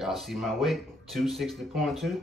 Y'all see my weight, 260.2.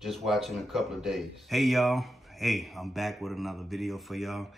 Just watching a couple of days. Hey y'all, hey, I'm back with another video for y'all.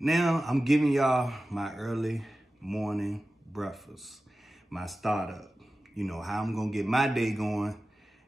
Now, I'm giving y'all my early morning breakfast, my startup. You know, how I'm gonna get my day going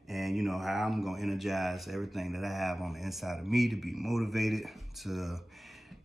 and you know, how I'm gonna energize everything that I have on the inside of me to be motivated to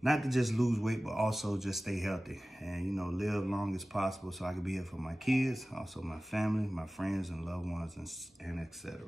not to just lose weight, but also just stay healthy and, you know, live long as possible so I can be here for my kids, also my family, my friends and loved ones and, and etc.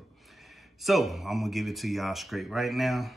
So I'm gonna give it to y'all straight right now.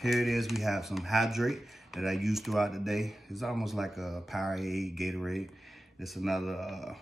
Here it is, we have some hydrate that I use throughout the day. It's almost like a Powerade, Gatorade. It's another uh,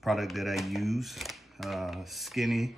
product that I use, uh, Skinny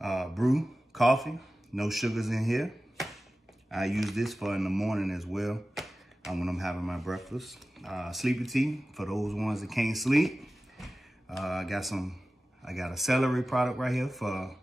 uh, Brew Coffee, no sugars in here. I use this for in the morning as well um, when I'm having my breakfast. Uh, sleepy tea for those ones that can't sleep. Uh, I got some, I got a celery product right here for,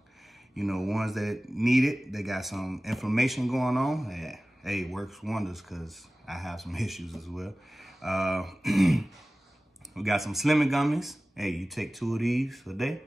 you know, ones that need it. They got some inflammation going on. Yeah, hey, it works wonders because I have some issues as well. Uh, we got some Slimming gummies. Hey, you take two of these a day.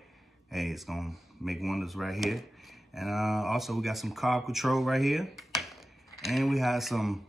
Hey, it's gonna make wonders right here. And uh, also we got some carb control right here. And we have some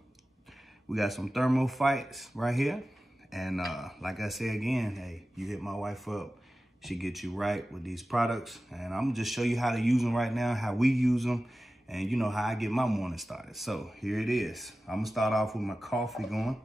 we got some thermal fights right here. And uh, like I said again, hey, you hit my wife up, she get you right with these products. And I'm gonna just show you how to use them right now, how we use them, and you know how I get my morning started. So here it is. I'm gonna start off with my coffee going.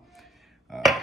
Uh,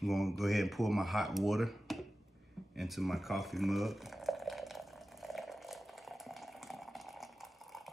I'm gonna go ahead and pour my hot water into my coffee mug.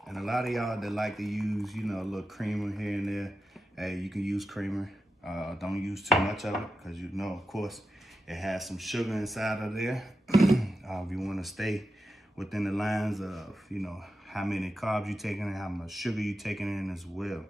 And a lot of y'all that like to use, you know, a little creamer here and there, Hey, you can use creamer. Uh, don't use too much of it because you know, of course, it has some sugar inside of there. uh, if you want to stay within the lines of, you know, how many carbs you're taking and how much sugar you're taking in as well.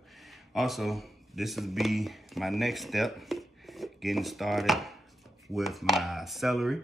Also, this will be my next step, getting started with my celery.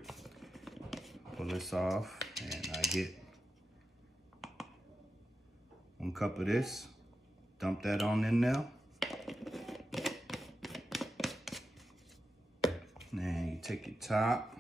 Pull this off and I get one cup of this, dump that on in there. Take your top,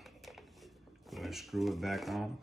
go ahead and screw it back on.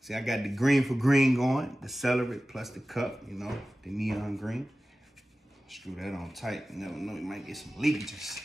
See, I got the green for green going, the celery plus the cup, you know, the neon green. Screw that on tight. You never know, you might get some leakages.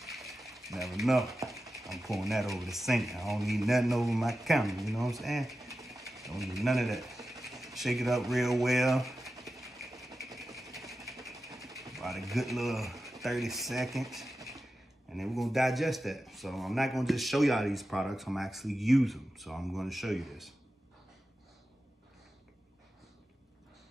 Never know. I'm pouring that over the sink. I don't need nothing over my counter, you know what I'm saying? Don't need none of that. Shake it up real well. About a good little 30 seconds and then we're gonna digest that. So I'm not gonna just show y'all these products, I'm actually use them. So I'm gonna show you this.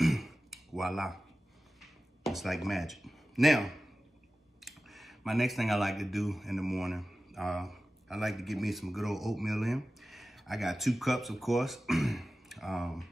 Voila. It's like magic. Now, my next thing I like to do in the morning, uh, I like to get me some good old oatmeal in. I got two cups, of course. um,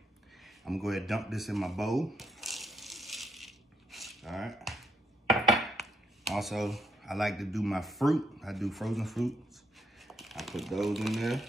I'm gonna go ahead and dump this in my bowl. All right. Also, I like to do my fruit. I do frozen fruits. I put those in there.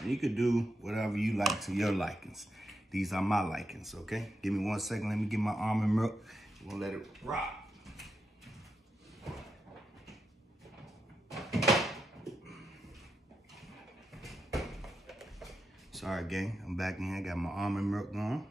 And you could do whatever you like to your likings. These are my likings, okay? Give me one second. Let me get my almond milk. We'll let it rock. Sorry, gang. I'm back in. I got my almond milk going.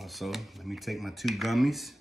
Also, let me take my two gummies.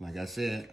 Like I said,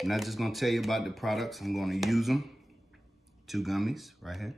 I'm not just gonna tell you about the products, I'm gonna use them. Two gummies right here.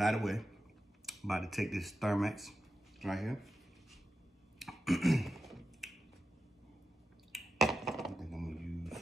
By the way, I'm about to take this Thermex right here. I think I'm gonna use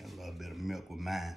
a little bit of milk with mine.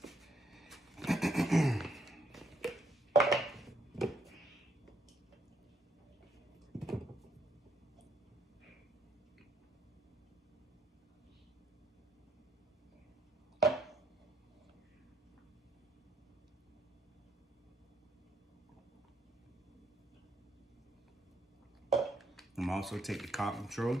I'm also take the car control.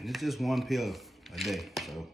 And it's just one pill a day. So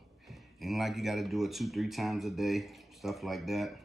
ain't like you gotta do it two, three times a day, stuff like that.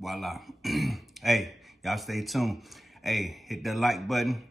Voila. hey, y'all stay tuned. Hey, hit that like button,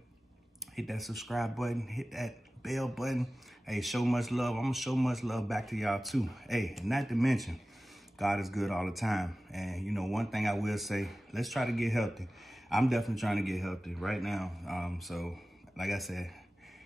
hit that subscribe button, hit that bell button. Hey, show much love. I'm gonna show much love back to y'all too. Hey, not to mention, God is good all the time. And you know, one thing I will say, let's try to get healthy. I'm definitely trying to get healthy right now. Um, so like I said,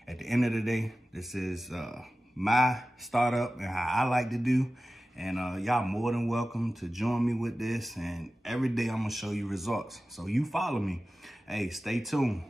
at the end of the day, this is uh, my startup and how I like to do. And uh, y'all more than welcome to join me with this. And every day I'm gonna show you results. So you follow me. Hey, stay tuned.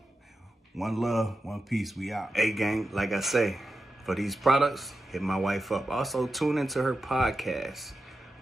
One love, one peace. We out. Hey gang, like I say, for these products, hit my wife up. Also tune into her podcast,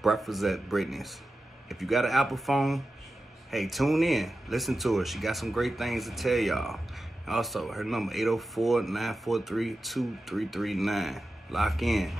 Breakfast at Brittany's. If you got an Apple phone, hey, tune in. Listen to her. She got some great things to tell y'all. Also, her number 804-943-2339. Lock in.